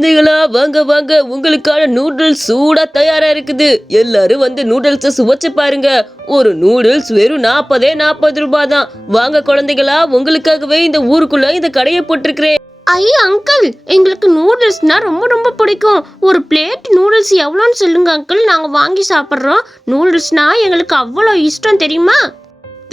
குழந்தைகளா வாங்க வாங்க உங்களுக்கான நூடுல்ஸ் சூடா தயாரா இருக்குது. எல்லாரும் வந்து நூடுல்ஸை சுவைச்சு பாருங்க. ஒரு நூடுல்ஸ் வெறும் நாற்பதே நாற்பது ரூபாய் தான் வாங்க குழந்தைகளா உங்களுக்காகவே இந்த ஊருக்குள்ள இந்த கடையை போட்டிருக்கிறேன். ஐயா அங்கிள் எங்களுக்கு நூடுல்ஸ்னா ரொம்ப ரொம்ப பிடிக்கும். ஒரு பிளேட் நூடுல்ஸ் எவ்வளோன்னு சொல்லுங்க அங்கிள் நாங்கள் வாங்கி சாப்பிட்றோம். நூடுல்ஸ்னா எங்களுக்கு அவ்வளோ இஷ்டம் தெரியுமா?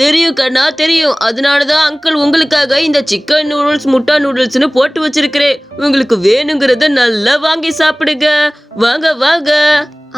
தெரியும் கண்ணா தெரியும். அதனால தான் அங்கிள் உங்களுக்காக இந்த சிக்கன் நூடுல்ஸ் முட்டா நூடுல்ஸ்னு போட்டு வச்சிருக்கிறேன். உங்களுக்கு வேணுங்கிறத நல்லா வாங்கி சாப்பிடுங்க. வாங்க வாங்க.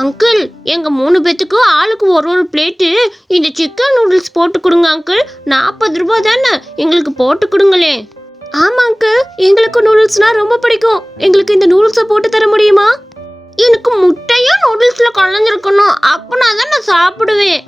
அங்கிள் எங்கள் மூணு பேத்துக்கும் ஆளுக்கு ஒரு ஒரு பிளேட்டு இந்த சிக்கன் நூடுல்ஸ் போட்டு கொடுங்க அங்கிள் நாற்பது ரூபாய் தானே? எங்களுக்கு போட்டு கொடுங்களே. ஆமா அங்கிள் எங்களுக்கு நூடுல்ஸ்னா ரொம்ப பிடிக்கும். எங்களுக்கு இந்த நூடுல்ஸை போட்டு தர முடியுமா? எனக்கு முட்டையும் நூடுல்ஸில் கலந்துருக்கணும். அப்போனா தான் நான் சாப்பிடுவேன்.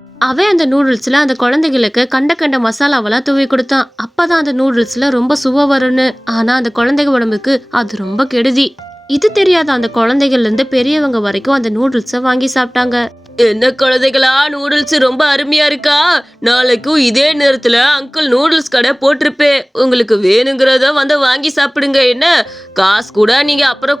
அவன் அந்த நூடுல்ஸில் அந்த குழந்தைகளுக்கு கண்ட கண்ட மசாலாவெல்லாம் தூவி கொடுத்தான். அப்போ தான் அந்த நூடுல்ஸில் ரொம்ப சுவை வரும்னு. ஆனால் அந்த குழந்தைங்க உடம்புக்கு அது ரொம்ப கெடுதி. இது தெரியாத அந்த குழந்தைகள்லேருந்து பெரியவங்க வரைக்கும் அந்த நூடுல்ஸை வாங்கி சாப்பிட்டாங்க. என்ன குழந்தைகளா நூடுல்ஸ் ரொம்ப அருமையா இருக்கா? நாளைக்கும் இதே நேரத்துல அங்கிள் நூடுல்ஸ் கடை போட்டிருப்பேன் உங்களுக்கு வேணுங்கிறத வந்து வாங்கி சாப்பிடுங்க என்ன? காசு கூட நீங்க அப்புறம்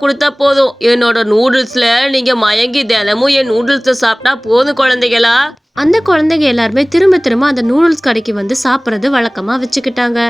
கொடுத்தா போதும். என்னோட நூடுல்ஸ்ல நீங்க மயங்கி தினமும் என் நூடுல்ஸை சாப்பிட்டா போதும் குழந்தைகளா. அந்த குழந்தைங்க எல்லாருமே திரும்ப திரும்ப அந்த நூடுல்ஸ் கடைக்கு வந்து சாப்பிட்றது வழக்கமாக வச்சுக்கிட்டாங்க.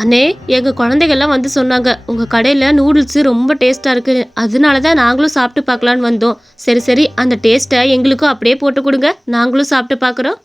அண்ணே எங்கள் குழந்தைகள்லாம் வந்து சொன்னாங்க உங்கள் கடையில் நூடுல்ஸு ரொம்ப டேஸ்ட்டாக இருக்குது அதனால தான் நாங்களும் சாப்பிட்டு பார்க்கலான்னு வந்தோம். சரி சரி அந்த டேஸ்ட்டை எங்களுக்கும் அப்படியே போட்டு கொடுங்க. நாங்களும் சாப்பிட்டு பார்க்குறோம்.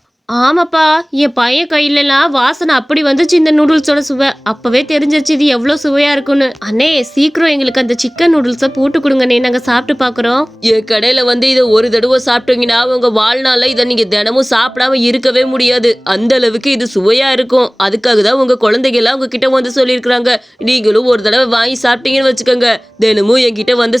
ஆமாப்பா என் பையன் கையிலலாம் வாசனை அப்படி வந்துச்சு இந்த நூடுல்ஸோட சுவை. அப்பவே தெரிஞ்சிருச்சு இது எவ்வளோ சுவையா இருக்குன்னு அண்ணே சீக்கிரம் எங்களுக்கு அந்த சிக்கன் நூடுல்ஸை போட்டு கொடுங்கண்ணே நாங்கள் சாப்பிட்டு பார்க்குறோம். என் கடையில் வந்து இதை ஒரு தடவை சாப்பிட்டீங்கன்னா உங்க வாழ்நாளில் இதை நீங்கள் தினமும் சாப்பிடாம இருக்கவே முடியாது. அந்த அளவுக்கு இது சுவையா இருக்கும். அதுக்காக தான் உங்க குழந்தைகள்லாம் உங்ககிட்ட வந்து சொல்லியிருக்கிறாங்க. நீங்களும் ஒரு தடவை வாங்கி சாப்பிட்டீங்கன்னு வச்சுக்கோங்க. தினமும் என்கிட்ட வந்து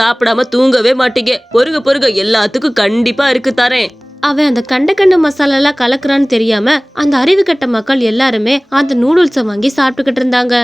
சாப்பிடாம தூங்கவே மாட்டீங்க. பொறுக பொறுக எல்லாத்துக்கும் கண்டிப்பா இருக்கு தரேன். அவன் அந்த கண்ட கண்ட மசாலாலாம் கலக்குறான்னு தெரியாம அந்த அறிவு கட்ட மக்கள் எல்லாருமே அந்த நூடுல்ஸை வாங்கி சாப்பிட்டுக்கிட்டு இருந்தாங்க.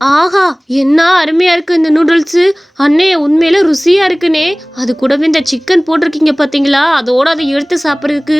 ஆஹா என்ன அருமையா இருக்கு இந்த நூடுல்ஸ் அண்ணே உண்மையில ருசியா இருக்குனே. அது கூடவே இந்த சிக்கன் போட்டிருக்கீங்க பாத்தீங்களா? அதோட அதை எடுத்து சாப்பிட்றதுக்கு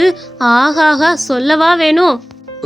ஆஹாஹா சொல்லவா வேணும்?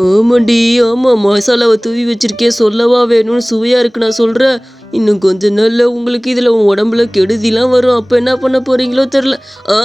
ஆமாண்டி ஆமா மசாலாவை தூவி வச்சிருக்கேன் சொல்லவா வேணும்னு சுவையா இருக்கு நான் சொல்றேன். இன்னும் கொஞ்ச நாளில் உங்களுக்கு இதில் உன் உடம்புல கெடுதிலாம் வரும். அப்போ என்ன பண்ண போறீங்களோ தெரில ஆ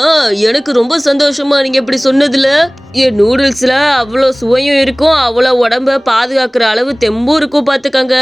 எனக்கு ரொம்ப சந்தோஷமா நீங்க இப்படி சொன்னதுல. என் நூடுல்ஸில் அவ்வளோ சுவையும் இருக்கும். அவ்வளோ உடம்ப பாதுகாக்கிற அளவு தெம்பும் இருக்கும் பார்த்துக்கங்க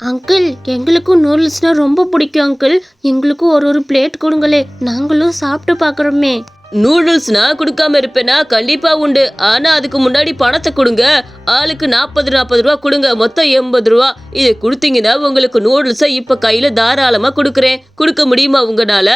அங்கிள் எங்களுக்கும் நூடுல்ஸ்னால் ரொம்ப பிடிக்கும் அங்கிள். எங்களுக்கும் ஒரு ஒரு பிளேட் கொடுங்களே. நாங்களும் சாப்பிட்டு பார்க்குறோமே நூடுல்ஸ் நான் கொடுக்காம இருப்பேனா? கண்டிப்பா உண்டு. ஆனா அதுக்கு முன்னாடி பணத்தை கொடுங்க. ஆளுக்கு நாற்பது நாற்பது ரூபா கொடுங்க. மொத்தம் எண்பது ரூபா. இதை கொடுத்தீங்கன்னா உங்களுக்கு நூடுல்ஸை இப்ப கையில தாராளமா கொடுக்குறேன். கொடுக்க முடியுமா உங்களால?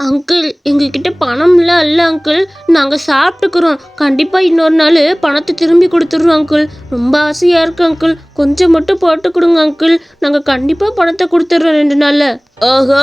அங்கிள் எங்ககிட்ட பணம்லாம் இல்லை அங்கிள். நாங்கள் சாப்பிட்டுக்கிறோம். கண்டிப்பாக இன்னொரு நாள் பணத்தை திரும்பி கொடுத்துட்றோம் அங்கிள். ரொம்ப ஆசையாக இருக்கு அங்கிள். கொஞ்சம் மட்டும் போட்டு கொடுங்க அங்கிள். நாங்கள் கண்டிப்பாக பணத்தை கொடுத்துட்றோம் ரெண்டு நாளில். ஆஹா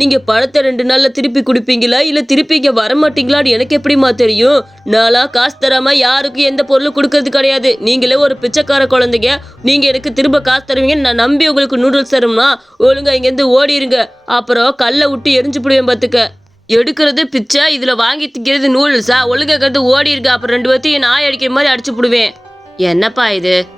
நீங்க பழத்தை ரெண்டு நாள்ல திருப்பி கொடுப்பீங்களா? இல்ல திருப்பி இங்க வரமாட்டீங்களான்னு எனக்கு எப்படிமா தெரியும்? நாளா காசு தராம யாருக்கும் எந்த பொருளும் கொடுக்கறது கிடையாது. நீங்களே ஒரு பிச்சைக்கார குழந்தைங்க. நீங்க எனக்கு திரும்ப காசு தருவீங்கன்னு நான் நம்பி உங்களுக்கு நூடுல்ஸ் தரும்னா ஒழுங்கா இங்கேருந்து ஓடிருங்க. அப்புறம் கல்லை விட்டு எரிஞ்சு போடுவேன் பார்த்துக்க எடுக்கிறது பிச்சை இதுல வாங்கி திங்கிறது நூடுல்ஸா ஒழுங்கா கருந்து ஓடி அப்புறம் ரெண்டு பேர்த்தையும் நாய் அடிக்கிற மாதிரி அடிச்சு போடுவேன். என்னப்பா இது?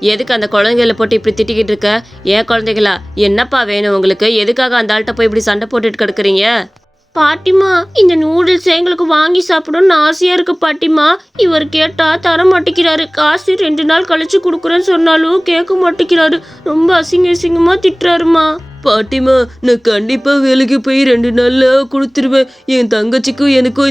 எதுக்கு அந்த குழந்தைகளை போட்டு இப்படி திட்டிக்கிட்டு இருக்க? ஏன் குழந்தைகளா? என்னப்பா வேணும் உங்களுக்கு? எதுக்காக அந்த ஆள்கிட்ட போய் இப்படி சண்டை போட்டுட்டு கிடக்குறீங்க? பாட்டிமா இந்த நூடுல்ஸ் எங்களுக்கு வாங்கி சாப்பிடணும்னு ஆசையாக இருக்கு பாட்டிமா. இவர் கேட்டால் தர மாட்டேங்கிறாரு. காசு ரெண்டு நாள் கழிச்சு கொடுக்குறேன்னு சொன்னாலும் கேட்க மாட்டேங்கிறாரு. ரொம்ப அசிங்க அசிங்கமாக திட்டுறாருமா. பாட்டிமா நான் கண்டிப்பாக வேலைக்கு போய் ரெண்டு நாளில் கொடுத்துருவேன். என் தங்கச்சிக்கும் எனக்கும்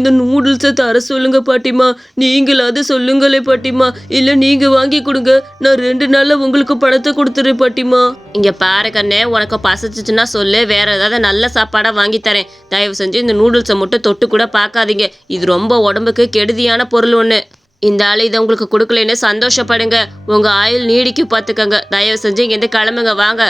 இந்த நூடுல்ஸை தர சொல்லுங்க பாட்டிமா. நீங்களாவது சொல்லுங்களே பாட்டிமா. இல்லை நீங்கள் வாங்கி கொடுங்க. நான் ரெண்டு நாளில் உங்களுக்கு பணத்தை கொடுத்துறேன் பாட்டிமா. இங்கே பாரு கண்ணே உனக்கு பசிச்சுச்சுன்னா சொல்லு. வேற ஏதாவது நல்ல சாப்பாடாக வாங்கி தரேன். தயவு செஞ்சு இந்த நூடுல்ஸை மட்டும் தொட்டு கூட பார்க்காதீங்க. இது ரொம்ப உடம்புக்கு கெடுதியான பொருள் ஒன்று இந்த ஆள் இதை உங்களுக்கு கொடுக்கலன்னு சந்தோஷப்படுங்க. உங்கள் ஆயுள் நீடிக்கு பார்த்துக்கங்க தயவு செஞ்சு இங்கேருந்து கிளம்புங்க. வாங்க.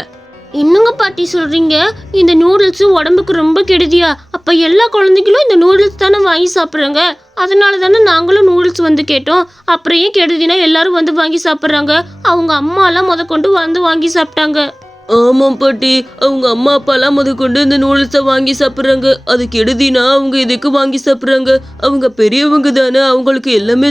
என்னங்க பாட்டி சொல்கிறீங்க இந்த நூடுல்ஸு உடம்புக்கு ரொம்ப கெடுதியா? அப்போ எல்லா குழந்தைகளும் இந்த நூடுல்ஸ் தானே வாங்கி சாப்பிட்றாங்க? அதனால தானே நாங்களும் நூடுல்ஸ் வந்து கேட்டோம். அப்புறம் ஏன் கெடுதினா எல்லாரும் வந்து வாங்கி சாப்பிட்றாங்க? அவங்க அம்மாலாம் முத கொண்டு வந்து வாங்கி சாப்பிட்டாங்க. ஆமாம் பாட்டி. அவங்க அம்மா அப்பாலாம் முத கொண்டு இந்த நூடுல்ஸை வாங்கி சாப்பிட்றாங்க. அது கெடுதினா அவங்க எதுக்கு வாங்கி சாப்பிட்றாங்க? அவங்க பெரியவங்க தானே. அவங்களுக்கு எல்லாமே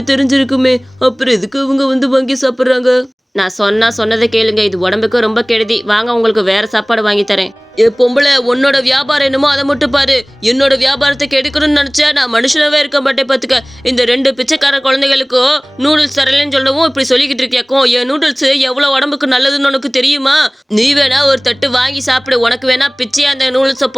தெரிஞ்சிருக்குமே. அப்புறம் எதுக்கு அவங்க வந்து வாங்கி சாப்பிட்றாங்க? நான் சொன்னா சொன்னதை கேளுங்க. இது உடம்புக்கு ரொம்ப கெடுதி. வாங்க உங்களுக்கு வேற சாப்பாடு வாங்கி தரேன். ஏ பொம்பளை உன்னோட வியாபாரம் என்னமோ அதை மட்டும் பாரு. என்னோட வியாபாரத்தை கெடுக்கணும்னு நினைச்சா நான் மனுஷனாவே இருக்க மாட்டேன் பாத்துக்க. இந்த ரெண்டு பிச்சைக்கார குழந்தைகளுக்கும் நூடுல்ஸ் தரலன்னு சொல்லவும் இப்படி சொல்லிக்கிட்டு இருக்கியாக்கும் என் நூடுல்ஸ் எவ்வளவு உடம்புக்கு நல்லதுன்னு உனக்கு தெரியுமா? நீ வேணா ஒரு தட்டு வாங்கி சாப்பிடு. உனக்கு வேணா பிச்சையா அந்த நூடுல்ஸை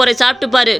போற சாப்பிட்டு பாரு.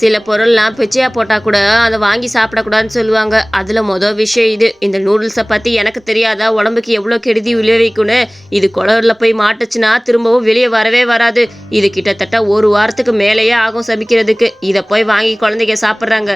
சில பொருள்லாம் பிச்சையா போட்டால் கூட அதை வாங்கி சாப்பிடக்கூடாதுன்னு சொல்லுவாங்க. அதில் மொதல் விஷயம் இது. இந்த நூடுல்ஸை பற்றி எனக்கு தெரியாதா? உடம்புக்கு எவ்வளோ கெடுதி விளைவிக்கும்னு? இது குளர்ல போய் மாட்டுச்சுன்னா திரும்பவும் வெளியே வரவே வராது. இது கிட்டத்தட்ட ஒரு வாரத்துக்கு மேலேயே ஆகும் சமைக்கிறதுக்கு இதை போய் வாங்கி குழந்தைங்க சாப்பிட்றாங்க.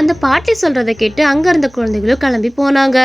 அந்த பாட்டி சொல்கிறத கேட்டு அங்கே இருந்த குழந்தைகளும் கிளம்பி போனாங்க.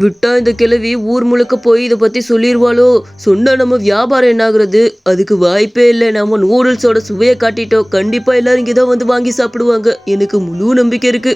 விட்டா இந்த கிழவி ஊர் முழுக்க போய் இதை பத்தி சொல்லிடுவாளோ சொன்னா நம்ம வியாபாரம் என்னாகிறது? அதுக்கு வாய்ப்பே இல்லை. நம்ம நூடுல்ஸோட சுவையை காட்டிட்டோம். கண்டிப்பா எல்லாரும் இங்கே தான் வந்து வாங்கி சாப்பிடுவாங்க. எனக்கு முழு நம்பிக்கை இருக்கு.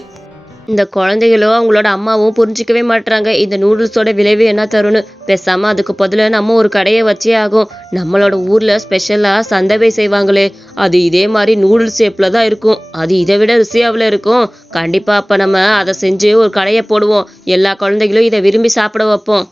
இந்த குழந்தைகளும் அவங்களோட அம்மாவும் புரிஞ்சிக்கவே மாட்டுறாங்க இந்த நூடுல்ஸோட விளைவு என்ன தரும்னு. பேசாம அதுக்கு பதிலாக நம்ம ஒரு கடையை வச்சே ஆகும். நம்மளோட ஊர்ல ஸ்பெஷலா சந்தவை செய்வாங்களே. அது இதே மாதிரி நூடுல்ஸ் ஷேப்ல தான் இருக்கும். அது இதை விட ருசியாவில் இருக்கும். கண்டிப்பா அப்ப நம்ம அதை செஞ்சு ஒரு கடையை போடுவோம். எல்லா குழந்தைகளும் இதை விரும்பி சாப்பிட வைப்போம்.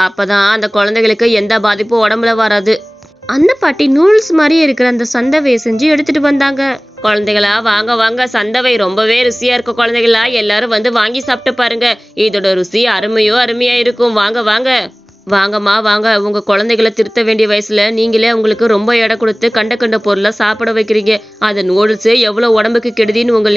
அப்பதான் அந்த குழந்தைகளுக்கு எந்த பாதிப்பும் உடம்புல வராது. அந்த பாட்டி நூடுல்ஸ் மாதிரியே இருக்கிற அந்த சந்தவையை செஞ்சு எடுத்துட்டு வந்தாங்க. குழந்தைகளா வாங்க வாங்க. சந்தவை ரொம்பவே ருசியா இருக்கும் குழந்தைகளா. எல்லாரும் வந்து வாங்கி சாப்பிட்டு பாருங்க. இதோட ருசி அருமையோ அருமையா இருக்கும். வாங்க வாங்க. வாங்கம்மா வாங்க. உங்க குழந்தைகளை திருத்த வேண்டிய வயசுல நீங்களே உங்களுக்கு ரொம்ப எடை கொடுத்து கண்ட கண்ட பொருளை சாப்பிட வைக்கிறீங்க. அந்த நூடுல்ஸ் எவ்வளவு உடம்புக்கு கெடுதின்னு உங்களை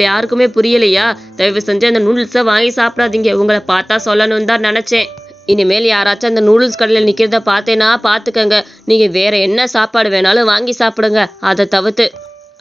யாருக்குமே புரியலையா? தயவு செஞ்சு அந்த நூடுல்ஸை வாங்கி சாப்பிடாதீங்க. உங்களை பார்த்தா சொல்லணும்னு தான் நினைச்சேன். இனிமேல் யாராச்சும் அந்த நூடுல்ஸ் கடையில் நிற்கிறத பார்த்தேன்னா பார்த்துக்கங்க. நீங்கள் வேற என்ன சாப்பாடு வேணாலும் வாங்கி சாப்பிடுங்க. அதை தவிர்த்து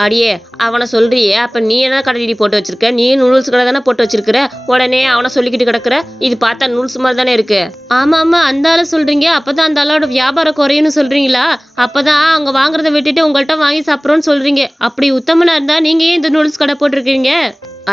அடியே அவனை சொல்றியே அப்ப நீ என்ன கடைடி போட்டு வச்சிருக்க? நீ நூடுல்ஸ் கடை தானே போட்டு வச்சிருக்கிற? உடனே அவனை சொல்லிக்கிட்டு கிடக்குற? இது பார்த்தா நூடுல்ஸ் மாதிரி தானே இருக்கு. ஆமா ஆமா அந்த ஆளு சொல்றீங்க. அப்பதான் அந்த ஆளோட வியாபாரம் குறையும்னு சொல்றீங்களா? அப்பதான் அவங்க வாங்குறத விட்டுட்டு உங்கள்கிட்ட வாங்கி சாப்பிட்றோன்னு சொல்றீங்க. அப்படி உத்தமனா இருந்தா நீங்க ஏன் இந்த நூடுல்ஸ் கடை போட்டிருக்கீங்க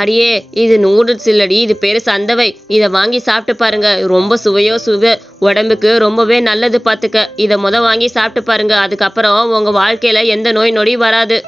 அடியே இது நூடுல்ஸ் இல்லடி இது பேர் சந்தவை. இதை வாங்கி சாப்பிட்டு பாருங்க. ரொம்ப சுவையோ சுவை உடம்புக்கு ரொம்பவே நல்லது பார்த்துக்க இதை முத வாங்கி சாப்பிட்டு பாருங்க. அதுக்கப்புறம் உங்க வாழ்க்கையில எந்த நோய் நொடியும் வராது.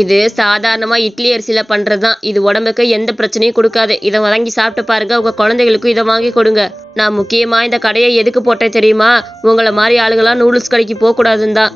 இது சாதாரணமாக இட்லி அரிசியில பண்றதுதான். இது உடம்புக்கு எந்த பிரச்சனையும் கொடுக்காது. இதை வாங்கி சாப்பிட்டு பாருங்க. உங்கள் குழந்தைகளுக்கும் இதை வாங்கி கொடுங்க. நான் முக்கியமாக இந்த கடையை எதுக்கு போட்டேன் தெரியுமா? உங்களை மாதிரி ஆளுங்களாம் நூடுல்ஸ் கடைக்கு போகக்கூடாதுன்னு தான்.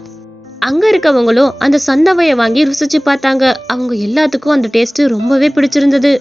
அங்க இருக்கவங்களும் அந்த சந்தவையை வாங்கி ருசிச்சு பார்த்தாங்க. அவங்க எல்லாத்துக்கும் அந்த டேஸ்ட் ரொம்பவே பிடிச்சிருந்தது.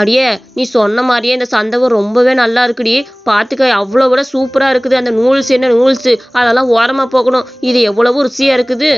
அடியே நீ சொன்ன மாதிரியே இந்த சந்தவை ரொம்பவே நல்லா இருக்குடி. பார்த்துக்க அவ்வளோ விட சூப்பராக இருக்குது. அந்த நூல்ஸ் என்ன நூல்ஸு அதெல்லாம் ஓரமாக போகணும். இது எவ்வளவு ருசியாக இருக்குது.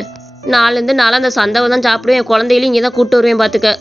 நாலுலேருந்து நாளாக அந்த சந்தவை தான் சாப்பிடுவேன். என் குழந்தைகளையும் இங்கே தான் கூப்பிட்டு வருவேன் பார்த்துக்க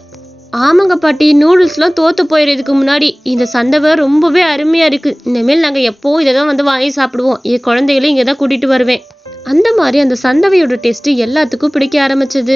ஆமாங்க பாட்டி நூடுல்ஸ்லாம் தோற்று போயிடுறதுக்கு முன்னாடி. இந்த சந்தவை ரொம்பவே அருமையாக இருக்குது இனிமேல் நாங்கள் எப்போவும் இதை தான் வந்து வாங்கி சாப்பிடுவோம். என் குழந்தைகளையும் இங்கே தான் கூட்டிகிட்டு வருவேன். அந்த மாதிரி அந்த சந்தவையோட டேஸ்ட் எல்லாத்துக்கும் பிடிக்க ஆரம்பிச்சது.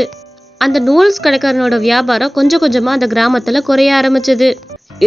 அந்த நூல்ஸ் கடைக்காரனோட வியாபாரம் கொஞ்சம் கொஞ்சமா அந்த கிராமத்துல குறைய ஆரம்பிச்சது.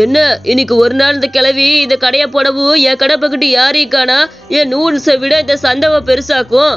என்ன இன்னைக்கு ஒரு நாள் இந்த கிளவி இந்த கடையை போடவும் என் கடை பக்கத்து யாரையும் என் நூடுல்ஸை விட இந்த சந்தவை பெருசாக்கும்.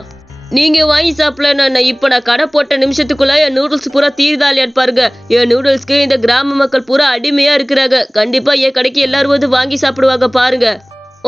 நீங்க வாங்கி சாப்பிடலன்னு இப்ப நான் கடை போட்ட நிமிஷத்துக்குள்ள என் நூடுல்ஸ் பூரா தீர்தாலியான்னு பாருங்க. என் நூடுல்ஸ்க்கு இந்த கிராம மக்கள் பூரா அடிமையா இருக்கிறாங்க. கண்டிப்பா என் கடைக்கு எல்லாரும் வந்து வாங்கி சாப்பிடுவாங்க பாருங்க.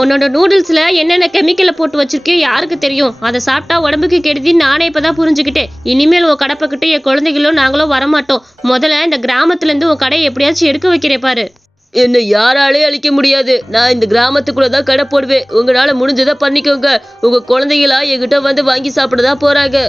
உன்னோட நூடுல்ஸில் என்னென்ன கெமிக்கலை போட்டு வச்சிருக்கியோ யாருக்கு தெரியும்? அதை சாப்பிட்டா உடம்புக்கு கெடுதின்னு நானே இப்போ தான் புரிஞ்சுக்கிட்டேன். இனிமேல் உன் கடப்பக்கிட்ட என் குழந்தைகளும் நாங்களும் வரமாட்டோம். முதல்ல இந்த கிராமத்துலேருந்து உன் கடையை எப்படியாச்சும் எடுக்க வைக்கிறே பாரு. என்னை யாராலே அழிக்க முடியாது. நான் இந்த கிராமத்துக்குள்ள தான் கடை போடுவேன். உங்களால முடிஞ்சதை பண்ணிக்கோங்க. உங்க குழந்தைகளா என்கிட்ட வந்து வாங்கி சாப்பிட தான் போறாங்க.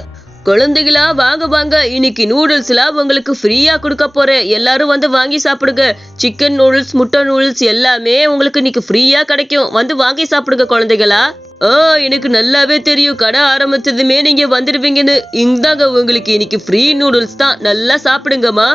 குழந்தைகளா வாங்க வாங்க. இன்னைக்கு நூடுல்ஸ்லாம் உங்களுக்கு ஃப்ரீயா கொடுக்க போறேன். எல்லாரும் வந்து வாங்கி சாப்பிடுங்க. சிக்கன் நூடுல்ஸ் முட்டை நூடுல்ஸ் எல்லாமே உங்களுக்கு இன்னைக்கு ஃப்ரீயா கிடைக்கும். வந்து வாங்கி சாப்பிடுங்க குழந்தைகளா. ஆ எனக்கு நல்லாவே தெரியும். கடை ஆரம்பிச்சதுமே நீங்க வந்துடுவீங்கன்னு இந்தாங்க உங்களுக்கு இன்னைக்கு ஃப்ரீ நூடுல்ஸ் தான். நல்லா சாப்பிடுங்கம்மா.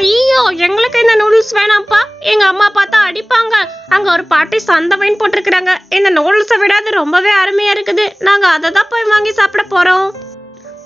ஐயோ எங்களுக்கு இந்த நூடுல்ஸ் வேணாம்ப்பா? எங்க அம்மா பார்த்தா அடிப்பாங்க. அங்க ஒரு பாட்டி சந்தவைன்னு போட்டிருக்கிறாங்க. இந்த நூடுல்ஸை விட அது ரொம்பவே அருமையா இருக்குது. நாங்க அதை தான் போய் வாங்கி சாப்பிட போறோம்.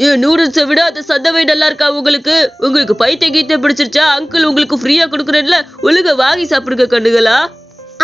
ஏன் நூடுல்ஸை விட அந்த சந்தவை நல்லா இருக்கா உங்களுக்கு? உங்களுக்கு பைத்திய கீத்தை பிடிச்சிருச்சா? அங்கிள் உங்களுக்கு ஃப்ரீயா கொடுக்குறேன்ல? ஒழுங்க வாங்கி சாப்பிடுங்க கண்ணுகளா?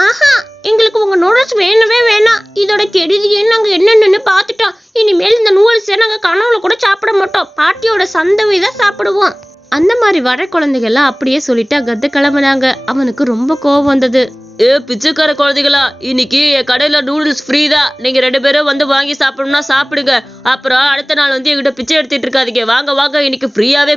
ஆஹா எங்களுக்கு உங்க நூடுல்ஸ் வேணவே வேணாம். இதோட கெடுதியே நாங்க என்னென்னு பார்த்துட்டோம். இனிமேல் இந்த நூடுல்ஸை நாங்க கனவுல கூட சாப்பிட மாட்டோம். பாட்டியோட சந்தவை தான் சாப்பிடுவோம். அந்த மாதிரி வர குழந்தைகள்லாம் அப்படியே சொல்லிட்டு அங்கத்து கிளம்புனாங்க அவனுக்கு ரொம்ப கோவம் வந்தது. ஏ பிச்சைக்கார குழந்தைகளா இன்னைக்கு என் கடையில நூடுல்ஸ் ஃப்ரீ தான். நீங்க ரெண்டு பேரும் வந்து வாங்கி சாப்பிடணும்னா சாப்பிடுங்க. அப்புறம் அடுத்த நாள் வந்து எங்கிட்ட பிச்சை எடுத்துட்டு இருக்காதீங்க. வாங்க வாங்க இன்னைக்கு ஃப்ரீயாவே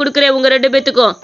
கொடுக்குறேன் உங்க ரெண்டு பேத்துக்கும்.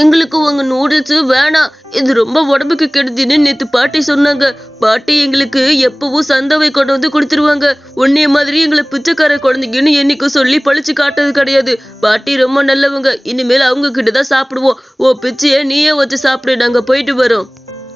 எங்களுக்கு உங்க நூடுல்ஸ் வேணாம். இது ரொம்ப உடம்புக்கு கெடுதின்னு நேத்து பாட்டி சொன்னாங்க. பாட்டி எங்களுக்கு எப்பவும் சந்தவை கொண்டு வந்து கொடுத்துருவாங்க. உன்னைய மாதிரி எங்களை பிச்சைக்கார குழந்தைங்கன்னு என்னைக்கும் சொல்லி பழிச்சு காட்டுறது கிடையாது. பாட்டி ரொம்ப நல்லவங்க. இனிமேல் அவங்க கிட்ட தான் சாப்பிடுவோம். ஓ பிச்சைய நீயே வச்சு சாப்பிடு. நாங்க போயிட்டு வரோம்.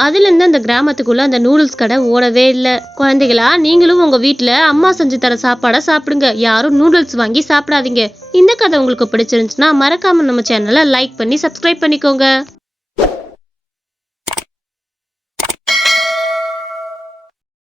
அதுலேருந்து அந்த கிராமத்துக்குள்ளே அந்த நூடுல்ஸ் கடை ஓடவே இல்லை. குழந்தைகளா நீங்களும் உங்கள் வீட்டில் அம்மா செஞ்சு தர சாப்பாடை சாப்பிடுங்க. யாரும் நூடுல்ஸ் வாங்கி சாப்பிடாதீங்க. இந்த கதை உங்களுக்கு பிடிச்சிருந்துச்சுன்னா மறக்காமல் நம்ம சேனலை லைக் பண்ணி சப்ஸ்கிரைப் பண்ணிக்கோங்க.